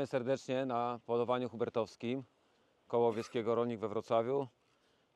Witamy serdecznie na polowaniu hubertowskim koło Łowieckiego Rolnik we Wrocławiu.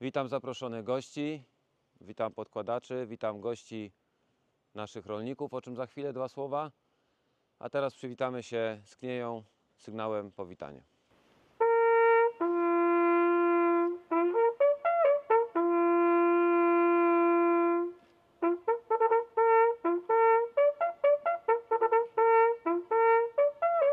Witam zaproszonych gości, witam podkładaczy, witam gości naszych rolników, o czym za chwilę dwa słowa. A teraz przywitamy się z Knieją sygnałem powitania.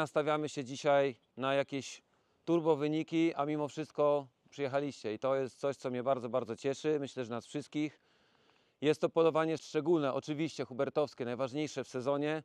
Nastawiamy się dzisiaj na jakieś turbo wyniki, a mimo wszystko przyjechaliście i to jest coś, co mnie bardzo, bardzo cieszy. Myślę, że nas wszystkich. Jest to polowanie szczególne, oczywiście hubertowskie, najważniejsze w sezonie.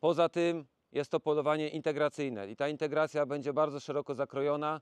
Poza tym jest to polowanie integracyjne i ta integracja będzie bardzo szeroko zakrojona.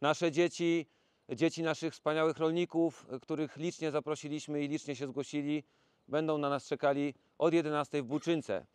Nasze dzieci, dzieci naszych wspaniałych rolników, których licznie zaprosiliśmy i licznie się zgłosili, będą na nas czekali od 11 w Buczynce.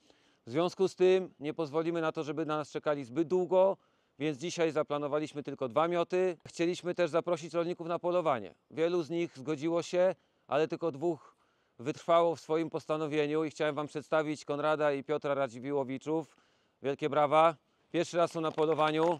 W związku z tym nie pozwolimy na to, żeby na nas czekali zbyt długo, więc dzisiaj zaplanowaliśmy tylko dwa mioty. Chcieliśmy też zaprosić rolników na polowanie. Wielu z nich zgodziło się, ale tylko dwóch wytrwało w swoim postanowieniu i chciałem Wam przedstawić Konrada i Piotra Radziwiłowiczów. Wielkie brawa. Pierwszy raz są na polowaniu.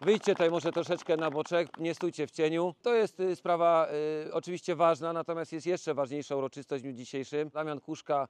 Wyjdźcie tutaj może troszeczkę na boczek, nie stójcie w cieniu. To jest y, sprawa y, oczywiście ważna, natomiast jest jeszcze ważniejsza uroczystość w dniu dzisiejszym. Damian Kuszka,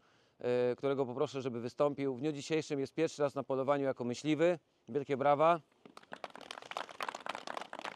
którego poproszę, żeby wystąpił. W dniu dzisiejszym jest pierwszy raz na polowaniu jako myśliwy. Wielkie brawa.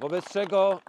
Wobec czego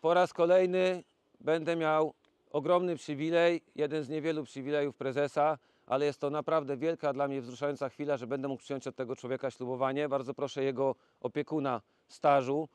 po raz kolejny będę miał ogromny przywilej, jeden z niewielu przywilejów prezesa, ale jest to naprawdę wielka dla mnie wzruszająca chwila, że będę mógł przyjąć od tego człowieka ślubowanie. Bardzo proszę jego opiekuna stażu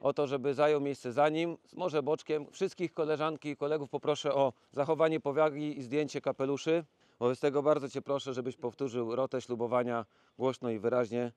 o to, żeby zajął miejsce za nim, może boczkiem. Wszystkich koleżanki i kolegów poproszę o zachowanie powagi i zdjęcie kapeluszy. Wobec tego bardzo Cię proszę, żebyś powtórzył rotę ślubowania głośno i wyraźnie,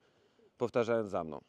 powtarzając za mną.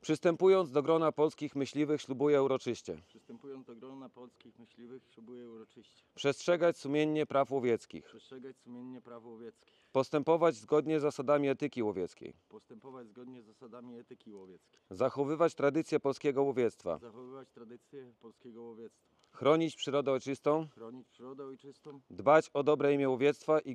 Przystępując do grona polskich myśliwych, ślubuję uroczyście. Przystępując do grona polskich myśliwych, ślubuję uroczyście. Przestrzegać sumiennie praw łowieckich, przestrzegać sumiennie praw łowieckich, postępować zgodnie z zasadami etyki łowieckiej, postępować zgodnie z zasadami etyki łowieckiej, zachowywać tradycje polskiego łowiectwa, zachowywać tradycje polskiego łowiectwa, chronić przyrodę ojczystą, chronić przyrodę ojczystą, dbać o dobre imię łowiectwa i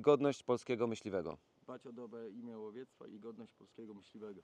godność polskiego myśliwego. dbać o dobre imię łowiectwa i godność polskiego myśliwego.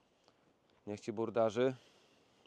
Niech Ci bór darzy,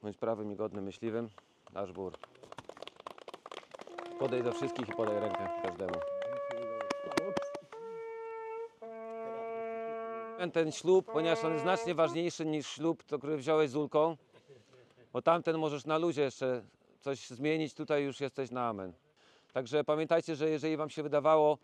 bądź prawym i godnym myśliwym, dasz bór. Podej do wszystkich i podaj rękę każdemu. Ten ślub, ponieważ on jest znacznie ważniejszy niż ślub, to, który wziąłeś z Ulką, bo tamten możesz na luzie jeszcze coś zmienić, tutaj już jesteś na amen. Także pamiętajcie, że jeżeli Wam się wydawało,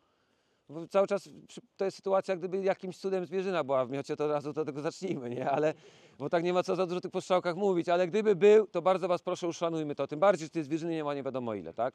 bo cały czas to jest sytuacja, gdyby jakimś cudem zwierzyna była w miocie, to od razu do tego zacznijmy, nie? Ale, bo tak nie ma co za dużo o tych postrzałkach mówić, ale gdyby był, to bardzo Was proszę uszanujmy to, tym bardziej, że tej zwierzyny nie ma nie wiadomo ile, tak?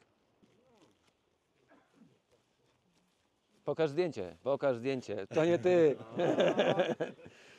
Pokaż zdjęcie, pokaż zdjęcie, to nie Ty.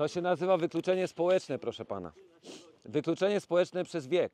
To się nazywa wykluczenie społeczne, proszę pana. Wykluczenie społeczne przez wiek.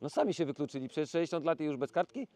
No sami się wykluczyli, przez 60 lat i już bez kartki?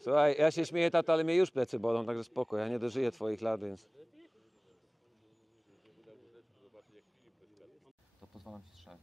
Słuchaj, ja się śmieję, tato, ale mnie już plecy bolą, także spoko, ja nie dożyję twoich lat, więc... To pozwalam ci strzelać.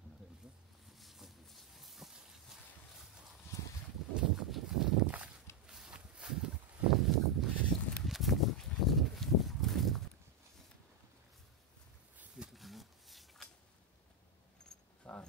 Tak.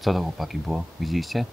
Co to chłopaki było? Widzieliście?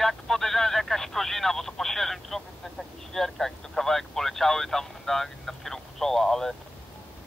Jak podejrzewam, że jakaś kozina, bo to po świeżym trupie to jest taki świerkach, to kawałek poleciały tam na, na w kierunku czoła, ale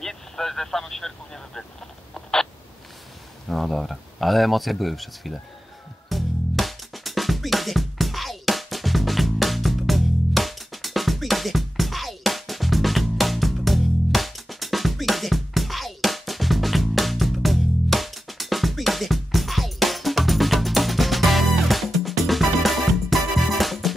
nic ze, ze samych świerków nie wybiegło. No dobra. Ale emocje były przez chwilę.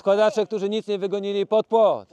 Podkładacze, którzy nic nie wygonili, pod płot.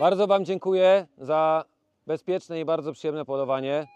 Bardzo Wam dziękuję za bezpieczne i bardzo przyjemne polowanie.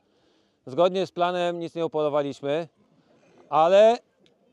Zgodnie z planem nic nie upolowaliśmy, ale,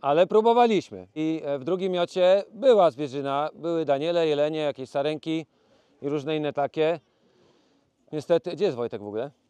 ale próbowaliśmy. I e, w drugim miocie była zwierzyna, były daniele, jelenie, jakieś sarenki i różne inne takie. Niestety, gdzie jest Wojtek w ogóle?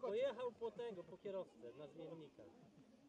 Pojechał po tego, po kierowcę, na zmiennika.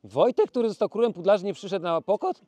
Wojtek, który został królem pudlarzy, nie przyszedł na pokot?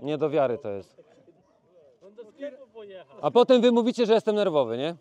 Nie do wiary to jest. On do sklepu pojechał. A potem wy mówicie, że jestem nerwowy, nie?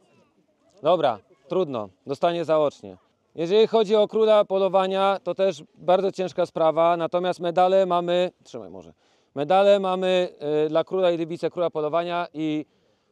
Dobra, trudno, dostanie zaocznie. Jeżeli chodzi o króla polowania, to też bardzo ciężka sprawa, natomiast medale mamy, trzymaj może, medale mamy y, dla króla i dla wicekróla polowania i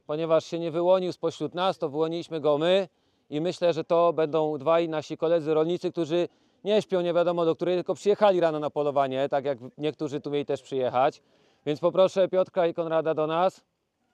ponieważ się nie wyłonił spośród nas, to wyłoniliśmy go my i myślę, że to będą dwaj nasi koledzy rolnicy, którzy nie śpią nie wiadomo do której, tylko przyjechali rano na polowanie, tak jak niektórzy tu mieli też przyjechać. Więc poproszę Piotrka i Konrada do nas.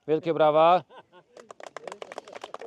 Wielkie brawa.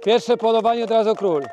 Pierwsze polowanie od razu król.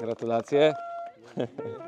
Gratulacje.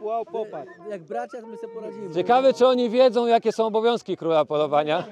Wow, popatrz. Jak bracia, to my sobie poradzimy. Ciekawe, czy oni wiedzą, jakie są obowiązki króla polowania.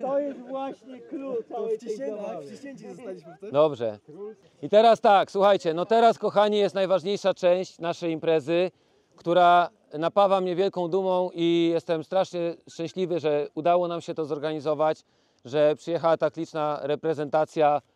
To jest właśnie klucz całej tej zabawy. Wciśnięci zostaliśmy? Dobrze. I teraz tak, słuchajcie, no teraz, kochani, jest najważniejsza część naszej imprezy, która napawa mnie wielką dumą i jestem strasznie szczęśliwy, że udało nam się to zorganizować, że przyjechała tak liczna reprezentacja e,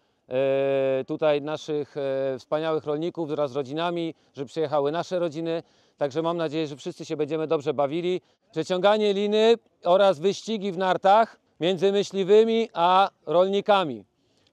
tutaj naszych e, wspaniałych rolników wraz z rodzinami, że przyjechały nasze rodziny. Także mam nadzieję, że wszyscy się będziemy dobrze bawili. Przeciąganie liny oraz wyścigi w nartach między myśliwymi a rolnikami.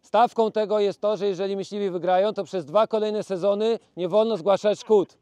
Stawką tego jest to, że jeżeli myśliwi wygrają, to przez dwa kolejne sezony nie wolno zgłaszać szkód.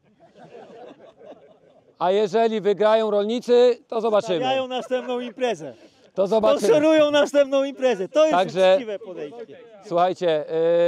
A jeżeli wygrają rolnicy, to zobaczymy. Stawiają następną imprezę. To zobaczymy. Sponsorują następną imprezę. To jest Także- uczciwe podejście. Słuchajcie,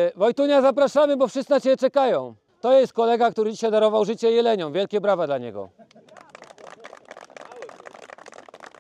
yy, Wojtunia zapraszamy, bo wszyscy na Ciebie czekają. To jest kolega, który dzisiaj darował życie jeleniom. Wielkie brawa dla niego.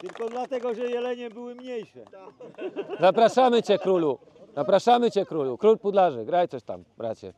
Tylko dlatego, że jelenie były mniejsze. Zapraszamy Cię, królu. Zapraszamy Cię, królu. Król Pudlarzy. Graj coś tam, bracie.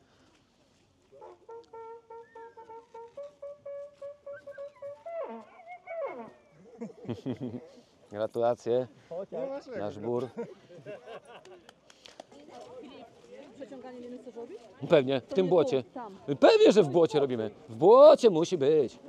Gratulacje. Nasz bór. Przeciąganie robić? Pewnie, w tym nie błocie. Pewnie, że w błocie robimy. W błocie musi być.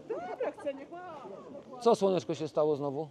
Co słoneczko się stało znowu?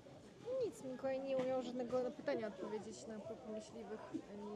Nic, Mikołaj nie umiał żadnego pytania odpowiedzieć na myśliwych.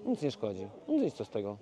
Nic nie szkodzi. Nic co z tego.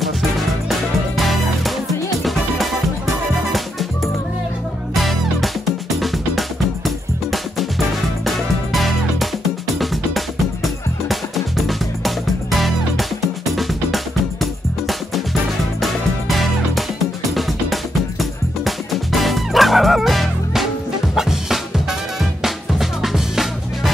One są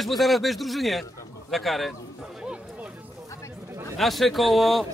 też, bo zaraz będziesz drużynie za karę. Nasze koło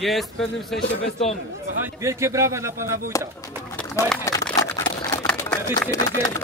jest w pewnym sensie bezdomne. Wielkie brawa na pana wójta. Słuchajcie, żebyście wiedzieli,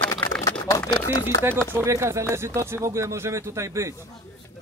od decyzji tego człowieka zależy to, czy w ogóle możemy tutaj być.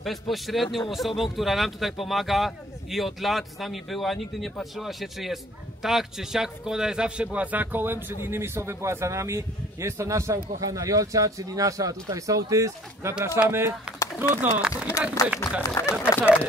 Bezpośrednią osobą, która nam tutaj pomaga i od lat z nami była, nigdy nie patrzyła się, czy jest tak czy siak w kole, zawsze była za kołem, czyli innymi słowy była za nami. Jest to nasza ukochana Jolcia, czyli nasza tutaj sołtys. Zapraszamy. Trudno, i tak tutaj puszczamy. Zapraszamy.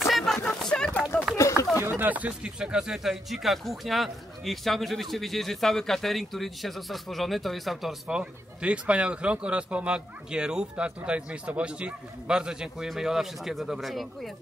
Trzeba, to trzeba, no trudno. I od nas wszystkich przekazuję tutaj dzika kuchnia i chciałbym, żebyście wiedzieli, że cały catering, który dzisiaj został stworzony, to jest autorstwo tych wspaniałych rąk oraz pomagierów, tak, tutaj z miejscowości. Bardzo dziękujemy Jola, wszystkiego dobrego. Dziękuję.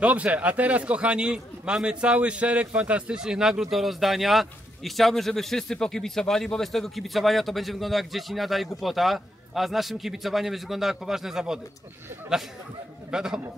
Dobrze, a teraz kochani, mamy cały szereg fantastycznych nagród do rozdania i chciałbym, żeby wszyscy pokibicowali, bo bez tego kibicowania to będzie wyglądał jak dzieci nada i głupota, a z naszym kibicowaniem będzie wyglądało jak poważne zawody. Dla... Wiadomo.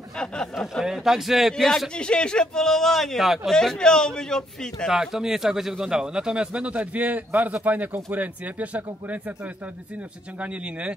E, także pierwsze... Jak dzisiejsze polowanie! Tak, Też odbę- miało być obfite. Tak, to mniej więcej tak będzie wyglądało. Natomiast będą tutaj dwie bardzo fajne konkurencje. Pierwsza konkurencja to jest tradycyjne przeciąganie liny.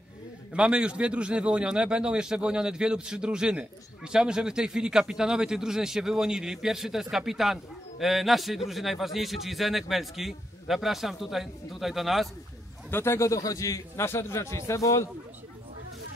Mamy już dwie drużyny wyłonione, będą jeszcze wyłonione dwie lub trzy drużyny. I chciałbym, żeby w tej chwili kapitanowie tych drużyn się wyłonili. Pierwszy to jest kapitan e, naszej drużyny najważniejszy, czyli Zenek Melski. Zapraszam tutaj, tutaj do nas. Do tego dochodzi nasza drużyna, czyli Sebol,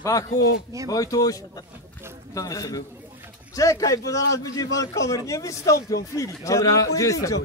Bachu, Wojtuś. Kto tam jeszcze był? Czekaj, bo zaraz będzie walkover. Nie wystąpią, Filip. Dobra, gdzie jest Seba?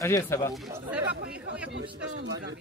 A gdzie jest Seba?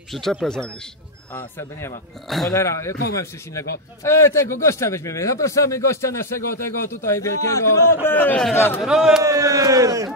Przyczepę zawieźć. A, Seby nie ma. Cholera, kogo mamy jeszcze innego? E, tego gościa weźmiemy. Zapraszamy gościa naszego, tego tutaj wielkiego. Proszę bardzo, Robert!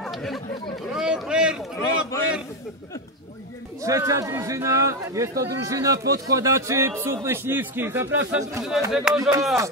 Trzecia drużyna jest to drużyna podkładaczy psów myśliwskich. Zapraszam drużynę Grzegorza.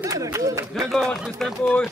Grzegorz, występuj.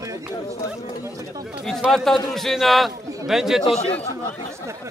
I czwarta drużyna będzie to...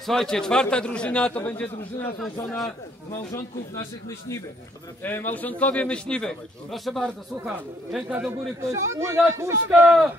Słuchajcie, czwarta drużyna to będzie drużyna złożona z małżonków naszych myśliwych. E, małżonkowie myśliwych. Proszę bardzo, słucham. Ręka do góry, to jest Ula Kuszka!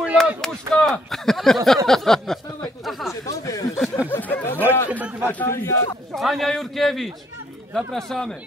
Ula Kuszka! Ania Jurkiewicz. Zapraszamy.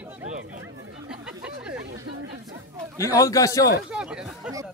I Olga Sioch.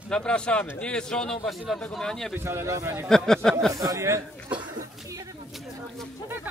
Zapraszamy. Nie jest żoną, właśnie dlatego miała nie być, ale dobra, niech zapraszamy Natalię.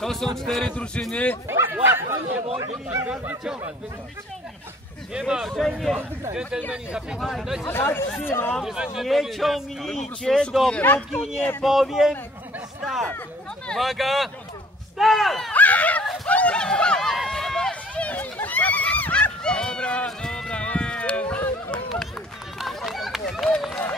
To są cztery drużyny. Nie ma. Dżentelmeni zapytają. Zatrzymam. Dajcie Nie ciągnijcie, dopóki nie powiem start. Uwaga! Dobra, dobra,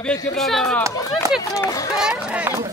Wielkie brawa!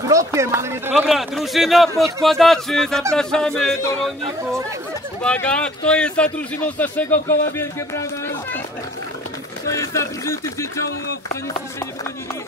Krokiem, ale nie Dobra, drużyna podkładaczy, zapraszamy do rolników. Uwaga, kto jest za drużyną z naszego koła? Wielkie brawa! Kto jest za drużyną tych dzieciąłów, co nic jeszcze nie?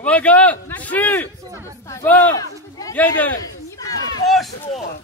Uwaga! Trzy, dwa, jeden! Poszło!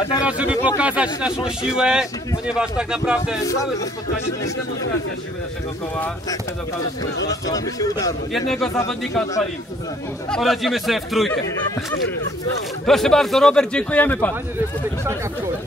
A teraz, żeby pokazać naszą siłę, ponieważ tak naprawdę całe to spotkanie to jest demonstracja siły naszego koła przed lokalną społecznością. Jednego zawodnika odpalimy. Poradzimy sobie w trójkę. Proszę bardzo, Robert, dziękujemy panu.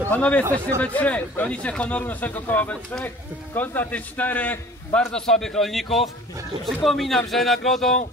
Panowie, jesteście we trzech. Bronicie honoru naszego koła we trzech. Kontra tych czterech bardzo słabych rolników. Przypominam, że nagrodą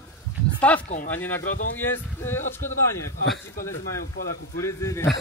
stawką, a nie nagrodą jest y, odszkodowanie. A ci koledzy mają pola kukurydzy, więc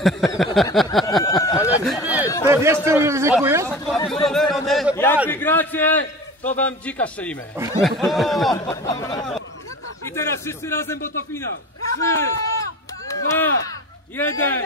Ty wiesz, co ryzykujesz? Jak wygracie, to wam dzika strzelimy. I teraz wszyscy razem, bo to finał. Trzy, dwa, jeden.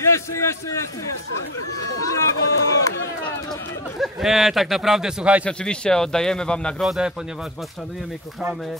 Jeszcze, jeszcze, jeszcze, jeszcze. Brawo! Nie, tak naprawdę, słuchajcie, oczywiście oddajemy Wam nagrodę, ponieważ Was szanujemy i kochamy.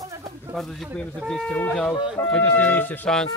Bardzo dziękujemy, że wzięliście udział, chociaż nie mieliście szans.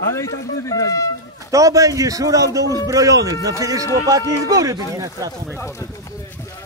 Ale i tak Wy wygraliście. Kto będzie szurał do uzbrojonych? No przecież chłopaki z góry byli na straconej.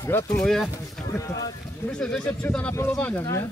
Gratuluję. Myślę, że się przyda na polowaniach, nie?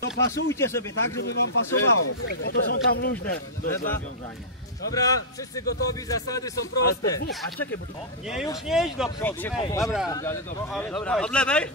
To pasujcie sobie tak, żeby wam pasowało. Bo to są tam luźne do rozwiązania. Dobra, wszyscy gotowi, zasady są proste. A czekaj, bo to... Nie, już nie idź do przodu. Dobra. Dobra. Od lewej?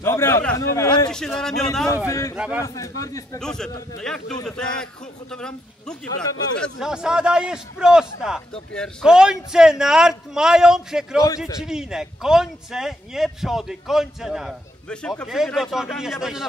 Dobra, panowie, Patrzcie się na ramiona. Duże, to, no jak duże? To jak to nam nóg nie brakło. Zasada jest prosta. Końce nart mają przekroczyć linę. Końce, nie przody, końce nart. Wy szybko okay, gotowi jesteście?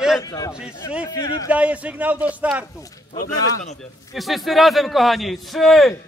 Wszyscy? Filip daje sygnał do startu. Od lewej panowie. I wszyscy razem, kochani. Trzy,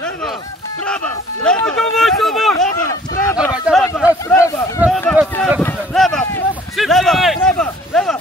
Lewa, prawa, lewa, dawaj, dawaj, lewa, prawa, lewa, prawa, lewa, prawa, lewa, prawa, lewa, prawa, lewa.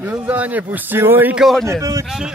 Wiązanie puściło i koniec. Były trzy,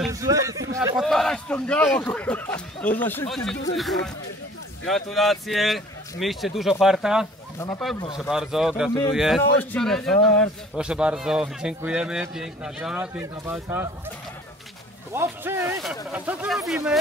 ściągało, Gratulacje. Mieliście dużo farta. No na pewno. Proszę bardzo, gratuluję. Proszę bardzo, dziękujemy. Piękna gra, piękna walka. Chłopcy, a co tu robimy?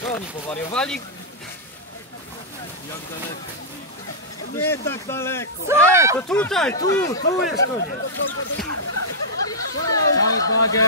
Co oni powariowali? Jak daleko? Nie tak daleko. Co? E, to tutaj, tu, tu jest koniec. Uwagę,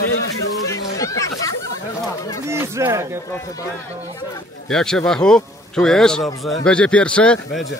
dzięki. Bliżej. Jak się Wachu? Czujesz? dobrze. Będzie pierwsze? Będzie.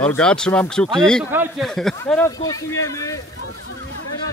Olga, trzymam Ale kciuki. słuchajcie, teraz głosujemy. Teraz,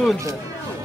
go- ponieważ...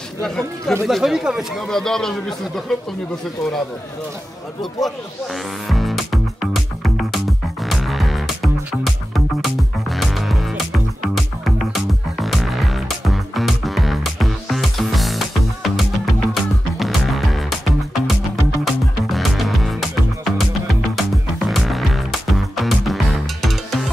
Trzy, cztery, start! Dobra, dobra, żebyś z do chrupków nie dosypał rano. Kochane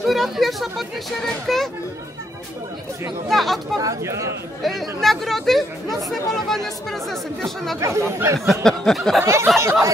Która pierwsza podniesie rękę? Ta odpowiedź. Y, nagrody? Nocne polowanie z prezesem. Pierwsza nagroda.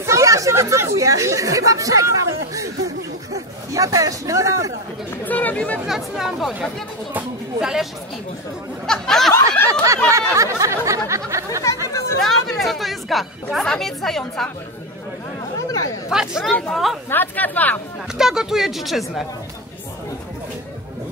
To ja się wycofuję. Chyba przegram. Ja też. No dobra. Co robimy w nocy na ambonie? Zależy z kim. Dobre. Co to jest gach? Samiec zająca. Jest. Patrzcie, no. Natka dwa. Kto gotuje dziczyznę?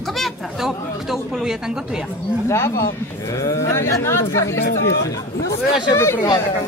Kobieta. Kto, kto upoluje, ten gotuje. Brawo.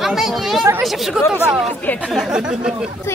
A my nie. Żeby się przygotowała.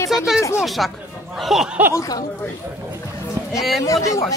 Co to jest łoszak? E, młody łoś.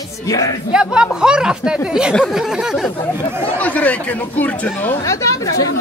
Ja byłam chora wtedy. Masz rękę, no kurczę, no. No dobra, no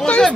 może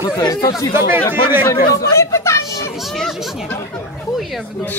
Co to jest ponowa? Moje pytanie. Świeży śnieg. Chuje w nos.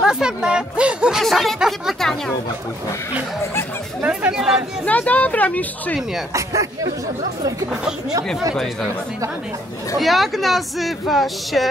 Następne. Szalutkie pytania. No dobra, mistrzynie. Wiem, spokojnie zaraz. Jak nazywa się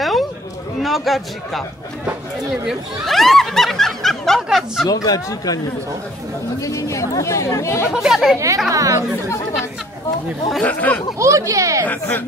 noga dzika? Noga dzika nie co?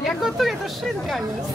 Ja gotuję, to szynka jest.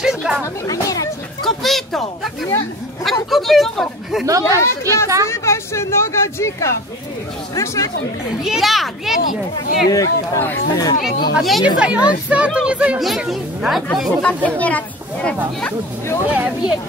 Szynka. Nie raczej. Kopyto! Nie. A kopyto! Noga dzika. nazywa się noga dzika? Leszek? Jak? Biegi. A to nie zająca, to nie zająca. Biegi. Tak? nie racji. Nie, biegi.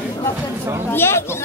Biegi.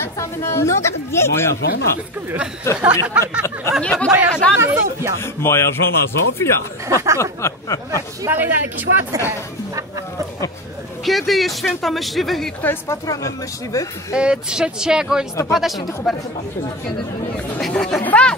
No tak biegi. Moja żona. Nie, bo moja żona Zofia. Moja żona Zofia. Dalej, dalej, jakieś łatwe. Kiedy jest święto myśliwych i kto jest patronem myśliwych? 3 listopada święty Hubert. Dwa,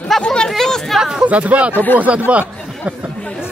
dwa Hubertusa. Za dwa, to było za dwa.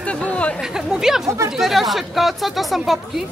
To było... Mówiłam, Hubert, teraz szybko, co to są bobki?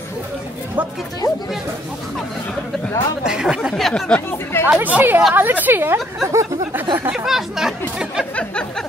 Bobki to jest Ale czyje, ale czyje? Nieważne.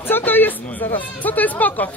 Co to jest, zaraz, co to jest pokot?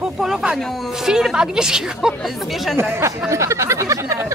Po polowaniu Film Agnieszki zwierzęta, jak się zwierzynę y,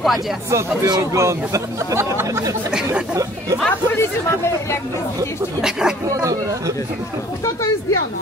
kładzie. Co ty oglądasz? A policzę mamy jakby gdzieś nie było dobre. Kto to jest Diana?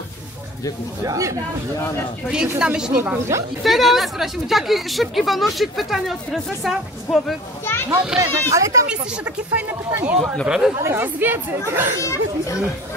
Piękna myśliwa. Teraz taki szybki bonusik, pytanie od prezesa z głowy. No, ale tam jest jeszcze takie fajne pytanie. Naprawdę? Ale nie z wiedzy.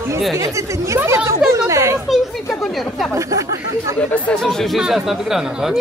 Nie, nie. Wiedzy, ty nie z wiedzy no ogólnej. teraz to już mi tego nie rób, dawaj. Już, już jest jasna wygrana, tak?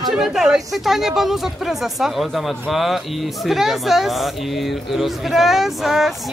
Lecimy dalej. Pytanie bonus od prezesa. Olga ma dwa i Sylwia ma Prezes. dwa i Rozwita ma dwa. Prezes.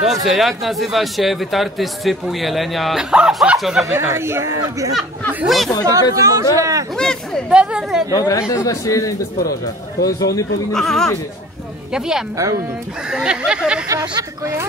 Dobrze, jak nazywa się wytarty z cypu jelenia, wytarty? No to, taka jest mądra? Dobra, jak nazywa się jeleń bez poroża? To żony powinny się wiedzieć. Ja wiem. Korytarz, tylko ja.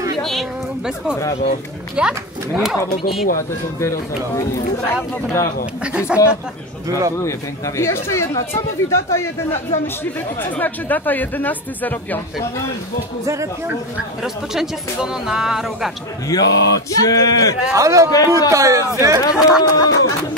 Bez pory. Brawo. Jak? Mnicha Bogomuła to są dyrozaury. Brawo, brawo. Wszystko? Gratuluję, piękna wiedza. Jeszcze jedna. Co mówi data jedyna, dla myśliwych i co znaczy data 11.05? Rozpoczęcie sezonu na rogacza. Ja cię! Ale buta jest, nie?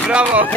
Brawo!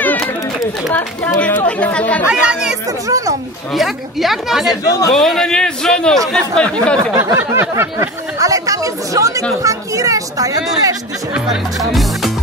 A ja nie jestem żoną. Jak, jak nazywa? Bo ona nie jest żoną! Ale tam jest żony, kochanki i reszta. Ja do reszty się zaliczam.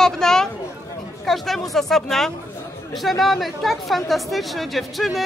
Osobna, każdemu z osobna, że mamy tak fantastyczne dziewczyny,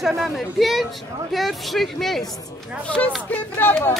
że mamy pięć pierwszych miejsc. Wszystkie brawo!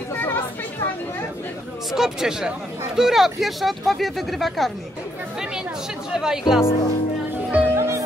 I teraz pytanie. Skupcie się. Która pierwsza odpowie, wygrywa karmik. Wymień trzy drzewa iglaste.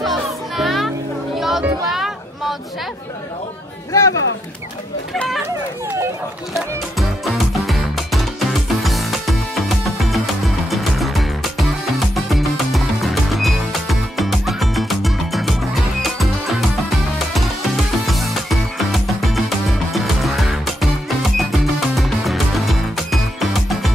Sosna, jodła, modrzew. Brawo!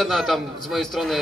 Żadna tam z mojej strony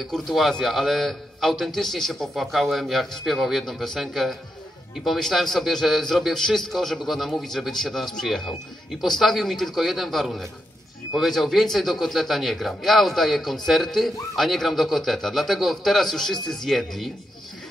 y, kurtuazja, ale autentycznie się popłakałem, jak śpiewał jedną piosenkę i pomyślałem sobie, że zrobię wszystko, żeby go namówić, żeby dzisiaj do nas przyjechał. I postawił mi tylko jeden warunek. Powiedział, więcej do kotleta nie gram. Ja oddaję koncerty, a nie gram do kotleta. Dlatego teraz już wszyscy zjedli,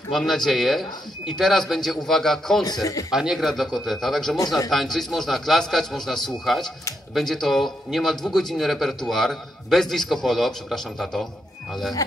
mam nadzieję. I teraz będzie, uwaga, koncert, a nie gra dla kotleta. Także można tańczyć, można klaskać, można słuchać. Będzie to niemal dwugodzinny repertuar, bez disco polo, przepraszam tato, ale...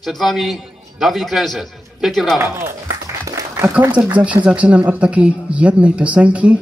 Przed wami Dawid Krężel. Wielkie brawa. A koncert zawsze zaczynam od takiej jednej piosenki,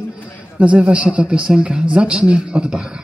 Nazywa się to piosenka Zacznij od Bacha.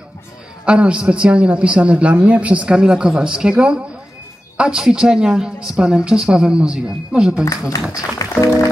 Aranż specjalnie napisany dla mnie przez Kamila Kowalskiego, a ćwiczenia z panem Czesławem Mozinem. Może państwo znacie.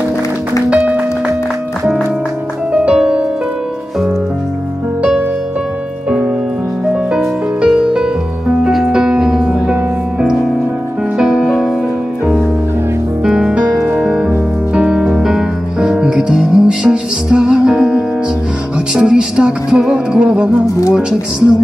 Pod głową obłoczek snu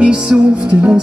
i słów tyle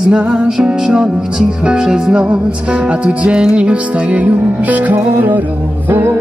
uczonych cicho przez noc, a tu dzień wstaje już kolorowo.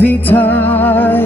Witaj,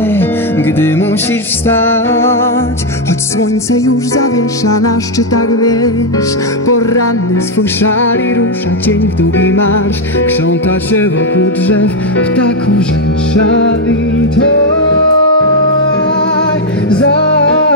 gdy musisz wstać, choć słońce już zawiesza na szczytach wiesz, poranny swój szal i rusza cień w długi marsz, krząta się wokół drzew, ptaków rzesza. Witaj,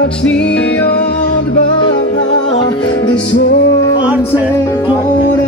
zacznij od Bacha, gdy słońce pora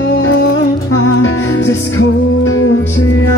zeskoczy jak kot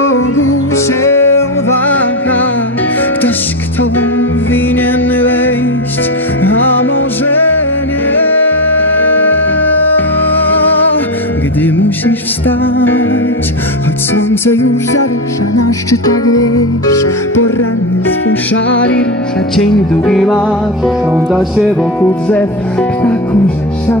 wstać, choć słońce już zawiesza na szczytach wiesz, poranny swój szali rusza cień w długi ma, krząta się wokół drzew, ptaków rzesza.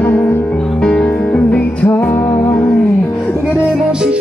Witaj, gdy musisz